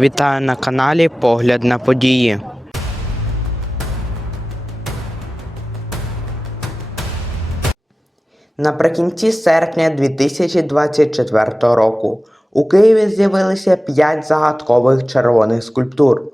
Вітаю на каналі Погляд на події. Наприкінці серпня 2024 року у Києві з'явилися п'ять загадкових червоних скульптур,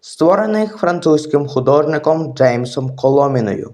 створених французьким художником Джеймсом Коломіною.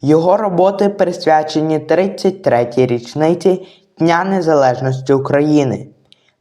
Його роботи присвячені 33-й річниці Дня Незалежності України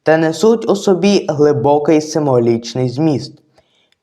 та несуть у собі глибокий символічний зміст,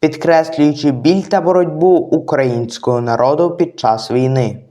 підкреслюючи біль та боротьбу українського народу під час війни.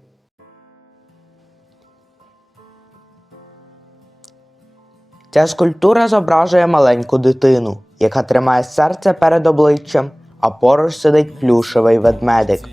Ця скульптура зображує маленьку дитину, яка тримає серце перед обличчям, а поруч сидить плюшевий ведмедик.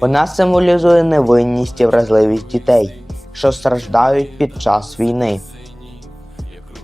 Вона символізує невинність і вразливість дітей, що страждають під час війни.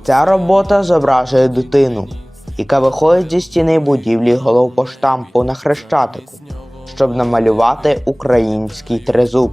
Ця робота зображує дитину, яка виходить зі стіни будівлі головпоштампу на хрещатику, щоб намалювати український тризуб.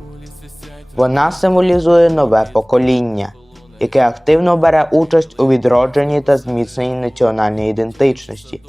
Вона символізує нове покоління, яке активно бере участь у відродженні та зміцненні національної ідентичності,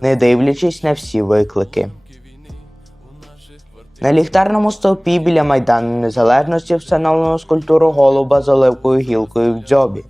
не дивлячись на всі виклики. На ліхтарному стовпі біля Майдану Незалежності встановлено скульптуру голуба з оливкою гілкою в дзьобі.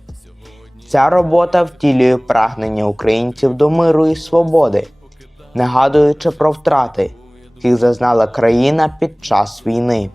Ця робота втілює прагнення українців до миру і свободи, нагадуючи про втрати, яких зазнала країна під час війни.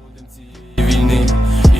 війни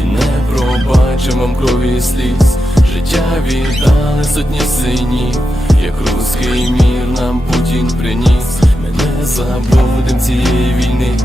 і не пробачимо крові сліз. Життя віддали сотні синів, як руський мір нам Путін приніс. Ми не забудем цієї війни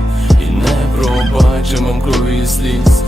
і не пробачимо крові сліз.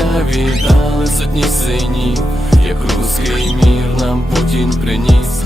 Життя віддали сотні синів, як руський мір нам Путін приніс.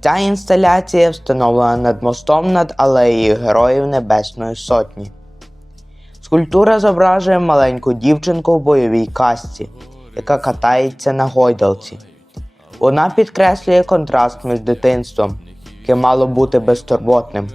Ця інсталяція встановлена над мостом над алеєю Героїв Небесної Сотні. Скульптура зображує маленьку дівчинку в бойовій касці, яка катається на гойдалці. Вона підкреслює контраст між дитинством, яке мало бути безтурботним,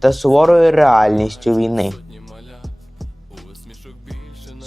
та суворою реальністю війни.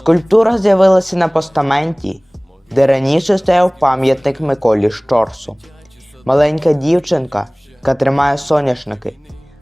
Скульптура з'явилася на постаменті, де раніше стояв пам'ятник Миколі Щорсу. Маленька дівчинка, яка тримає соняшники,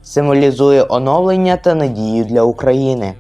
символізує оновлення та надію для України.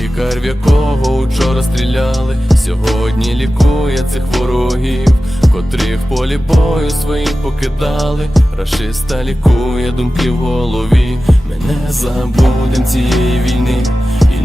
Лікар, в якого учора стріляли, сьогодні лікує цих ворогів, котрих полі бою свої покидали. Рашиста лікує думки в голові. Ми не забудем цієї війни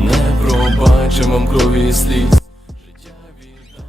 не пробачимо вам крові сліз.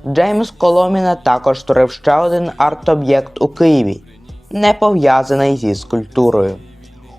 Джеймс Коломіна також створив ще один арт-об'єкт у Києві, не пов'язаний зі скульптурою.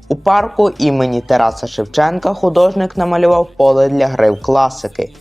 У парку імені Тараса Шевченка художник намалював поле для гри в класики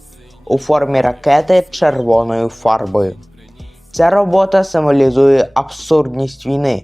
у формі ракети червоною фарбою. Ця робота символізує абсурдність війни,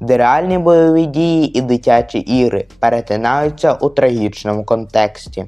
де реальні бойові дії і дитячі ігри перетинаються у трагічному контексті.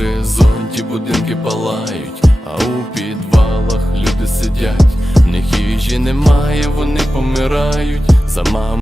Горизонті будинки палають, а у підвалах люди сидять. В них їжі немає, вони помирають за маму.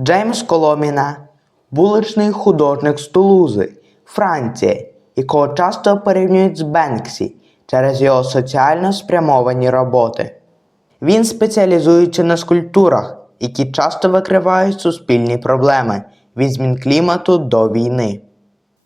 Джеймс Коломіна вуличний художник з Тулузи, Франція, якого часто порівнюють з Бенксі через його соціально спрямовані роботи. Він спеціалізується на скульптурах, які часто викривають суспільні проблеми від змін клімату до війни.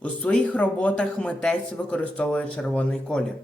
У своїх роботах митець використовує червоний колір,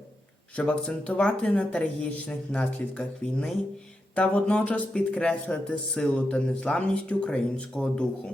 щоб акцентувати на трагічних наслідках війни та водночас підкреслити силу та незламність українського духу.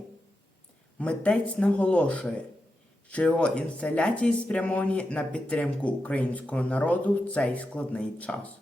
Митець наголошує, що його інсталяції спрямовані на підтримку українського народу в цей складний час.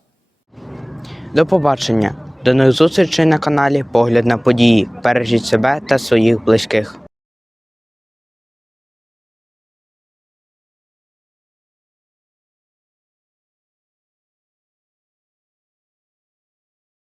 До побачення. До нових зустрічей на каналі Погляд на події. Бережіть себе та своїх близьких.